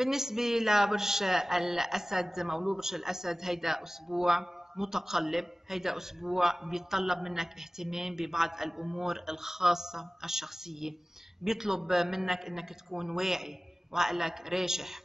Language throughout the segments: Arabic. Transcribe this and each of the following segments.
بالنسبة لبرج الأسد مولود برج الأسد هيدا أسبوع متقلب هيدا أسبوع بيتطلب منك اهتمام ببعض الأمور الخاصة الشخصية. بيطلب منك أنك تكون واعي وعقلك راجح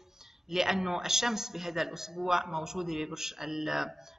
لأنه الشمس بهذا الأسبوع موجودة ببرج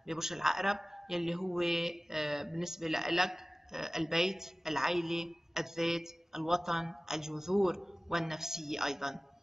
ببرج العقرب يلي هو آه، بالنسبة لك آه، البيت العائلة الذات الوطن الجذور والنفسية أيضا.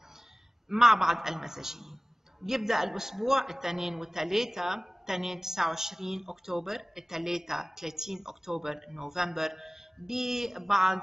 مع بعض المزاجية بيبدأ الأسبوع الاثنين والثلاثة الاثنين 29 أكتوبر الثلاثة 30 أكتوبر نوفمبر ببعض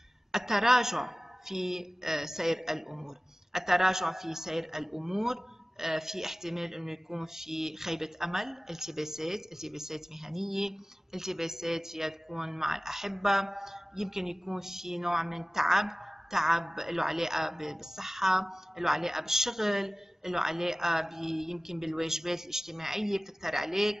التراجع في آه، سير الأمور. التراجع في سير الأمور آه، في احتمال إنه يكون في خيبة أمل التباسات التباسات مهنية التباسات فيها تكون مع الأحبة. يمكن يكون في نوع من تعب. تعب له علاقة بالصحة له علاقة بالشغل له علاقة يمكن بالواجبات الاجتماعية بتكتر عليك.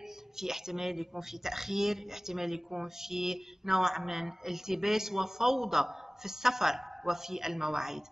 في احتمال يكون في تأخير احتمال يكون في نوع من التباس وفوضى في السفر وفي المواعيد.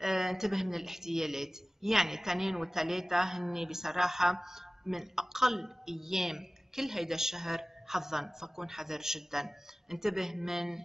آه، انتبه من الاحتيالات. يعني اثنين وثلاثة هن بصراحة من أقل أيام كل هيدا الشهر حظا فكون حذر جدا. انتبه من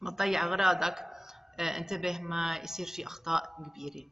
ما تضيع أغراضك آه، انتبه ما يصير في أخطاء كبيرة.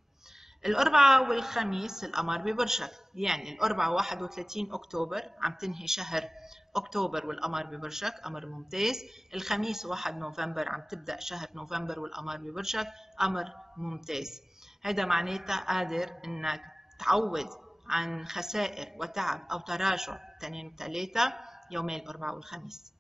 الأربعاء والخميس القمر ببرجك يعني الأربعاء 31 أكتوبر عم تنهي شهر أكتوبر والقمر ببرجك أمر ممتاز. الخميس 1 نوفمبر عم تبدأ شهر نوفمبر والقمر ببرجك أمر ممتاز. هذا معناتها قادر إنك تعوض عن خسائر وتعب أو تراجع اثنين وثلاثة يومي الأربعاء والخميس.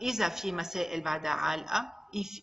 فإذا في مسائل بعدها عالقة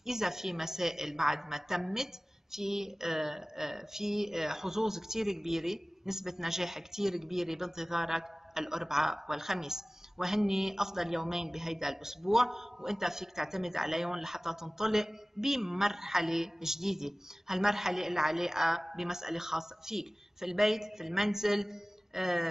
إذا في مسائل بعد ما تمت في آه، آه، في آه، حظوظ كثير كبيرة نسبة نجاح كثير كبيرة بانتظارك الاربعاء والخميس. وهن أفضل يومين بهيدا الأسبوع وإنت فيك تعتمد عليهم لحتى تنطلق بمرحلة جديدة. هالمرحلة اللي علاقة بمسألة خاصة فيك في البيت في المنزل.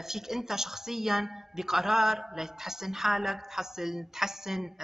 فيك انت شخصيا بقرار لتحسن حالك تحسن تحسن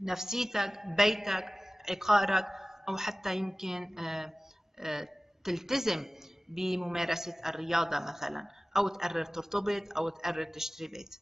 نفسيتك بيتك عقارك أو حتى يمكن آه، آه، تلتزم بممارسة الرياضة مثلا أو تقرر ترتبط أو تقرر تشتري بيت.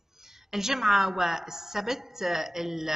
الجمعة والسبت ال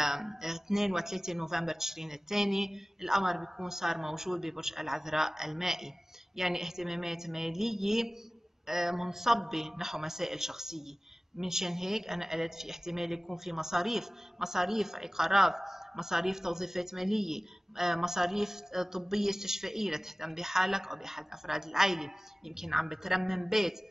2 و 3 نوفمبر تشرين الثاني القمر بيكون صار موجود ببرج العذراء المائي. يعني اهتمامات مالية آه، منصبة نحو مسائل شخصية. منشان هيك أنا قلت في احتمال يكون في مصاريف مصاريف عقارات مصاريف توظيفات مالية آه، مصاريف آه، طبية استشفائية لتهتم بحالك أو بأحد أفراد العائلة. يمكن عم بترمم بيت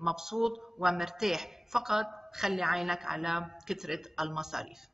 مبسوط ومرتاح. فقط خلي عينك على كثرة المصاريف.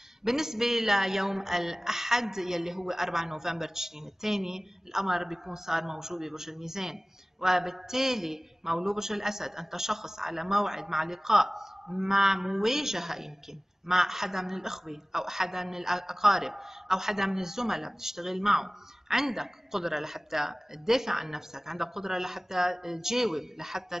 بالنسبة ليوم الأحد يلي هو 4 نوفمبر تشرين الثاني القمر بيكون صار موجود ببرج الميزان. وبالتالي مولود برج الأسد أنت شخص على موعد مع لقاء مع مواجهة يمكن مع حدا من الأخوة أو حدا من الأقارب أو حدا من الزملاء بتشتغل معه. عندك قدرة لحتى تدافع عن نفسك عندك قدرة لحتى تجاوب لحتى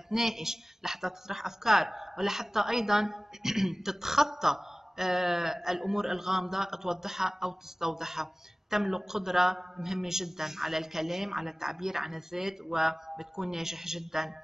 تناقش لحتى تطرح أفكار ولحتى أيضا تتخطى الأمور الغامضة توضحها أو تستوضحها. تملك قدرة مهمة جدا على الكلام على التعبير عن الذات وبتكون ناجح جدا.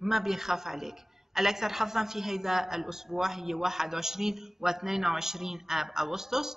ما بيخاف عليك. الأكثر حظا في هذا الأسبوع هي 21 و 22 آب أغسطس.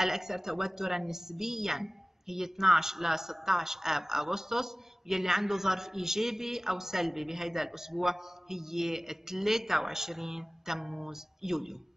الأكثر توترا نسبيا هي 12 ل 16 آب أغسطس. يلي عنده ظرف إيجابي أو سلبي بهذا الأسبوع هي 23 تموز يوليو.